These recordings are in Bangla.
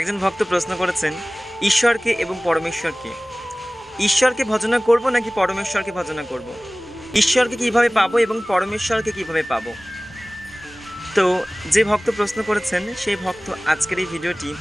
একজন ভক্ত প্রশ্ন করেছেন, ঈশ্বরকে এবং পরমেশ্বরকে। ঈশ্বরকে ভজনা করব নাকি পরমেশ্বরকে ভজনা করব? ঈশ্বরকে কীভাবে পাবো এবং পরমেশ্বরকে কীভাবে পাবো? তো যে ভক্ত প্রশ্ন করেছেন, সেই ভক্ত আজকের এই ভিডিওটি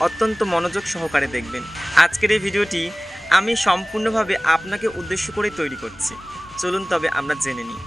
অত্যন্ত মনোযোগ সহকারে দেখবেন। আজকের এই ভিডিওটি আমি সম্পূর্ণভাবে আপনাকে উদ্দেশ্য করে তৈরি করছি। চলুন তবে আমরা জেনে নিই।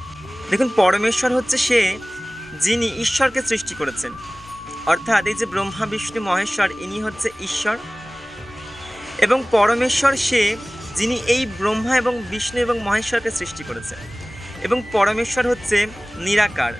দেখুন, পরমেশ্বর হচ্ছে সে যিনি ঈশ্বরকে সৃষ্টি করেছেন। অর্থাৎ এই যে ব্রহ্মা, বিষ্ণু, মহেশ্বর, ইনি হচ্ছে ঈশ্বর এবং পরমেশ্বর সে যিনি এই ব্রহ্মা এবং বিষ্ণু এবং মহেশ্বরকে সৃষ্টি করেছেন এবং পরমেশ্বর হচ্ছে নিরাকার।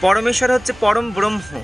পরমেশ্বর হচ্ছে পরম ব্রহ্ম,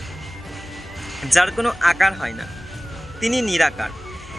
যার কোনো আকার হয় না। তিনি নিরাকার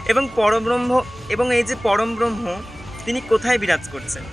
এবং পরব্রহ্ম এবং এই যে পরম ব্রহ্ম, তিনি কোথায় বিরাজ করছেন?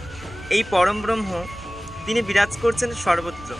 এই পরম ব্রহ্ম, তিনি বিরাজ করছেন সর্বত্র।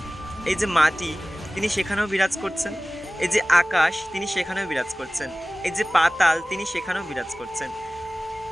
এই যে মাটি তিনি সেখানেও বিরাজ করছেন। এই যে আকাশ, তিনি সেখানেও বিরাজ করছেন। এই যে পাতাল, তিনি সেখানেও বিরাজ করছেন।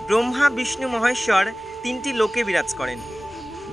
ব্রহ্মা, বিষ্ণু, মহেশ্বর তিনটি লোকে বিরাজ করেন।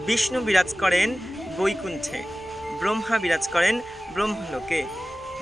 বিষ্ণু বিরাজ করেন বৈকুণ্ঠে, ব্রহ্মা বিরাজ করেন ব্রহ্মলোকে,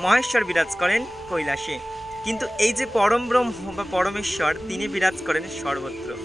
মহেশ্বর বিরাজ করেন কৈলাসে। কিন্তু এই যে পরম ব্রহ্ম বা পরমেশ্বর, তিনি বিরাজ করেন সর্বত্র।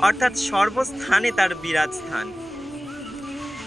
অর্থাৎ সর্বস্থানে তার বিরাজ স্থান।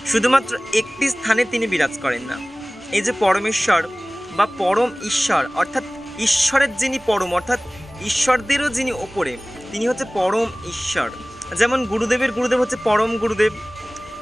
শুধুমাত্র একটি স্থানে তিনি বিরাজ করেন না। এই যে পরমেশ্বর বা পরম ঈশ্বর, অর্থাৎ ঈশ্বরের যিনি পরম, অর্থাৎ ঈশ্বরদেরও যিনি ওপরে, তিনি হচ্ছে পরম ঈশ্বর। যেমন গুরুদেবের গুরুদেব হচ্ছে পরম গুরুদেব,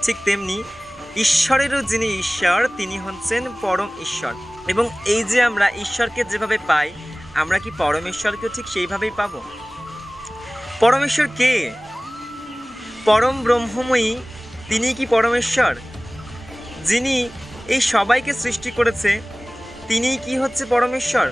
ঠিক তেমনি ঈশ্বরেরও যিনি ঈশ্বর, তিনি হচ্ছেন পরম ঈশ্বর। এবং এই যে আমরা ঈশ্বরকে যেভাবে পাই, আমরা কি পরমেশ্বরকেও ঠিক সেইভাবেই পাব? পরমেশ্বর কে? পরম ব্রহ্মময়ী, তিনি কি পরমেশ্বর? যিনি এই সবাইকে সৃষ্টি করেছে, তিনিই কি হচ্ছে পরমেশ্বর?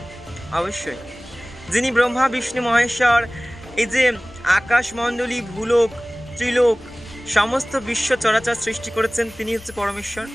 অবশ্যই। যিনি ব্রহ্মা, বিষ্ণু, মহেশ্বর, এই যে আকাশমণ্ডলী, ভূলোক, ত্রিলোক, সমস্ত বিশ্ব চরাচর সৃষ্টি করেছেন, তিনি হচ্ছে পরমেশ্বর।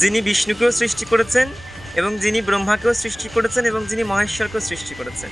যিনি বিষ্ণুকেও সৃষ্টি করেছেন এবং যিনি ব্রহ্মাকেও সৃষ্টি করেছেন এবং যিনি মহেশ্বরকেও সৃষ্টি করেছেন।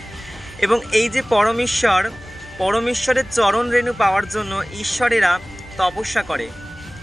এবং এই যে পরমেশ্বর, পরমেশ্বরের চরণ রেণু পাওয়ার জন্য ঈশ্বরেরা তপস্যা করে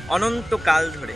অনন্তকাল ধরে।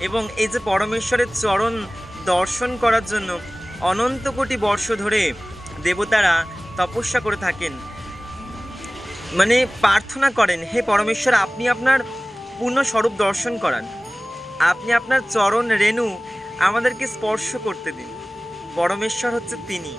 এবং এই যে পরমেশ্বরের চরণ দর্শন করার জন্য অনন্ত কোটি বর্ষ ধরে দেবতারা তপস্যা করে থাকেন। মানে প্রার্থনা করেন, হে পরমেশ্বর, আপনি আপনার পূর্ণ স্বরূপ দর্শন করান। আপনি আপনার চরণ রেণু আমাদেরকে স্পর্শ করতে দিন। পরমেশ্বর হচ্ছে তিনি,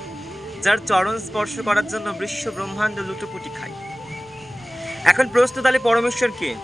যার চরণ স্পর্শ করার জন্য বিশ্ব ব্রহ্মাণ্ড, লুটোপুটি খায়। এখন প্রশ্ন তাহলে পরমেশ্বর কে?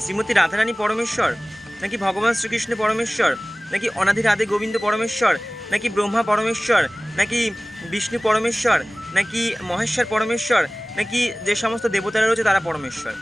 শ্রীমতী রাধারানী পরমেশ্বর? নাকি ভগবান শ্রীকৃষ্ণ পরমেশ্বর? নাকি অনাধি রাধে গোবিন্দ পরমেশ্বর? নাকি ব্রহ্মা পরমেশ্বর? নাকি বিষ্ণু পরমেশ্বর? নাকি মহেশ্বর পরমেশ্বর? নাকি যে সমস্ত দেবতারা রয়েছে তারা পরমেশ্বর?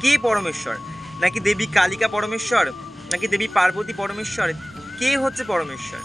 কে পরমেশ্বর? নাকি দেবী কালিকা পরমেশ্বর? নাকি দেবী পার্বতী পরমেশ্বর? কে হচ্ছে পরমেশ্বর?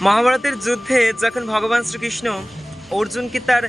মহাভারতের যুদ্ধে যখন ভগবান শ্রীকৃষ্ণ অর্জুনকে তার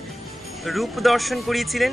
রূপ দর্শন করিয়েছিলেন,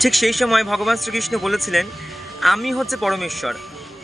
ঠিক সেই সময় ভগবান শ্রীকৃষ্ণ বলেছিলেন, আমি হচ্ছে পরমেশ্বর।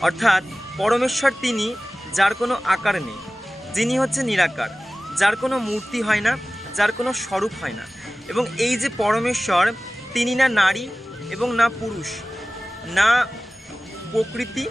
অর্থাৎ পরমেশ্বর তিনি, যার কোনো আকার নেই। যিনি হচ্ছে নিরাকার, যার কোনো মূর্তি হয় না, যার কোনো স্বরূপ হয় না। এবং এই যে পরমেশ্বর, তিনি না নারী এবং না পুরুষ, না প্রকৃতি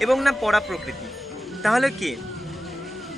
এবং না পরা প্রকৃতি তাহলে কে?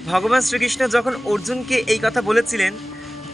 ভগবান শ্রীকৃষ্ণ যখন অর্জুনকে এই কথা বলেছিলেন,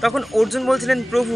তখন অর্জুন বলছিলেন, প্রভু,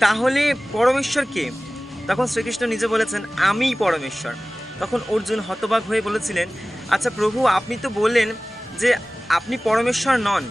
তাহলে পরমেশ্বর কে? তখন শ্রীকৃষ্ণ নিজে বলেছেন আমিই পরমেশ্বর। তখন অর্জুন হতবাক হয়ে বলেছিলেন আচ্ছা প্রভু, আপনি তো বললেন যে আপনি পরমেশ্বর নন।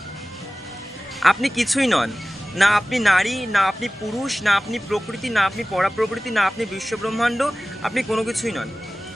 আপনি কিছুই নন। না আপনি নারী, না আপনি পুরুষ, না আপনি প্রকৃতি, না আপনি পরা প্রকৃতি না আপনি বিশ্বব্রহ্মাণ্ড, আপনি কোনো কিছুই নন।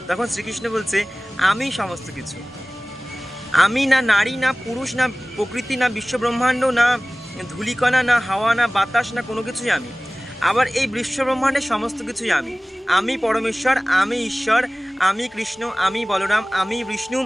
তখন শ্রীকৃষ্ণ বলছে, আমি সমস্ত কিছু। আমি না নারী, না পুরুষ, না প্রকৃতি, না বিশ্বব্রহ্মাণ্ড, না ধূলিকণা, না হাওয়া, না বাতাস, না কোনো কিছুই আমি। আবার এই বিশ্বব্রহ্মাণ্ডের সমস্ত কিছুই আমি। আমি পরমেশ্বর, আমি ঈশ্বর আমি কৃষ্ণ, আমি বলরাম, আমি বিষ্ণু,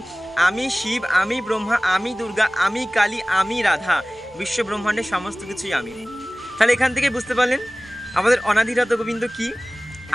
আমি শিব, আমি ব্রহ্মা, আমি দুর্গা, আমি কালী, আমি রাধা। বিশ্বব্রহ্মাণ্ডের সমস্ত কিছুই আমি। তাহলে এখান থেকে বুঝতে পারলেন আমাদের অনাধিরাত গোবিন্দ কি?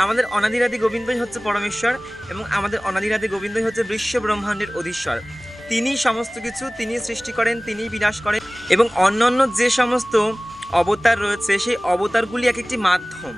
আমাদের অনাদিরাদি গোবিন্দই হচ্ছে পরমেশ্বর এবং আমাদের অনাদিরাদি গোবিন্দই হচ্ছে বিশ্ব ব্রহ্মাণ্ডের অধীশ্বর। তিনি সমস্ত কিছু তিনি সৃষ্টি করেন তিনি বিনাশ করেন এবং অন্যান্য যে সমস্ত অবতার রয়েছে, সেই অবতারগুলি এক একটি মাধ্যম।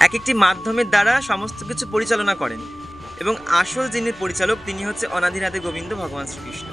এক একটি মাধ্যমের দ্বারা সমস্ত কিছু পরিচালনা করেন। এবং আসল যিনি পরিচালক, তিনি হচ্ছে অনাদিরাতে গোবিন্দ ভগবান শ্রীকৃষ্ণ।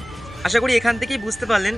আশা করি এখান থেকেই বুঝতে পারলেন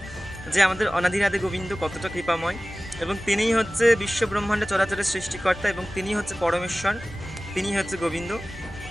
যে আমাদের অনাদিরাদে গোবিন্দ কতটা কৃপাময়। এবং তিনিই হচ্ছে বিশ্ব ব্রহ্মাণ্ড চরাচরের সৃষ্টিকর্তা এবং তিনি হচ্ছে পরমেশ্বর তিনি হচ্ছে গোবিন্দ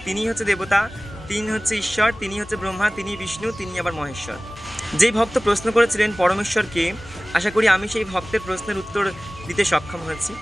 তিনি হচ্ছে দেবতা তিনি হচ্ছে ঈশ্বর তিনি হচ্ছে ব্রহ্মা তিনি বিষ্ণু তিনি আবার মহেশ্বর। যেই ভক্ত প্রশ্ন করেছিলেন পরমেশ্বরকে, আশা করি আমি সেই ভক্তের প্রশ্নের উত্তর দিতে সক্ষম হয়েছি।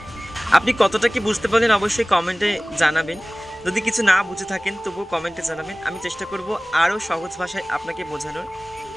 আপনি কতটা কি বুঝতে পারলেন অবশ্যই কমেন্টে জানাবেন। যদি কিছু না বুঝে থাকেন, তবুও কমেন্টে জানাবেন। আমি চেষ্টা করব আরও সহজ ভাষায় আপনাকে বোঝানোর।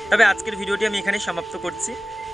তবে আজকের ভিডিওটি আমি এখানে সমাপ্ত করছি।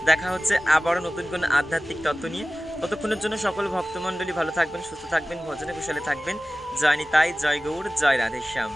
দেখা হচ্ছে আবারও নতুন কোনো আধ্যাত্মিক তত্ত্ব নিয়ে। ততক্ষণের জন্য সকল ভক্তমণ্ডলী ভালো থাকবেন, সুস্থ থাকবেন, ভজনে কুশলে থাকবেন। জয় নিতাই, জয় গৌর জয় রাধেশ্যাম।